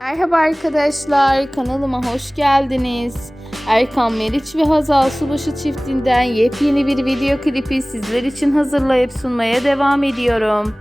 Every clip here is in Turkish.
Merhaba arkadaşlar, kanalıma hoş geldiniz. Erkan Meriç ve Hazal Subaşı çiftinden yepyeni bir video klipi sizler için hazırlayıp sunmaya devam ediyorum.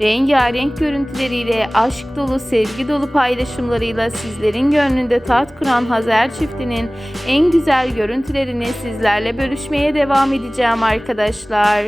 Rengarenk görüntüleriyle, aşk dolu, sevgi dolu paylaşımlarıyla sizlerin gönlünde tat kuran Hazer çiftinin en güzel görüntülerini sizlerle bölüşmeye devam edeceğim arkadaşlar.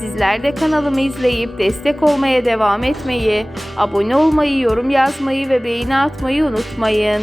Sizler de kanalımı izleyip destek olmaya devam etmeyi, abone olmayı, yorum yazmayı ve beğeni atmayı unutmayın.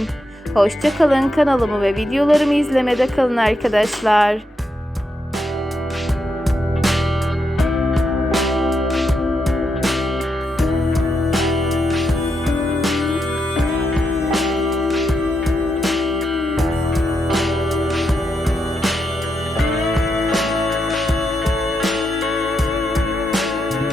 Hoşçakalın kanalımı ve videolarımı izlemede kalın arkadaşlar.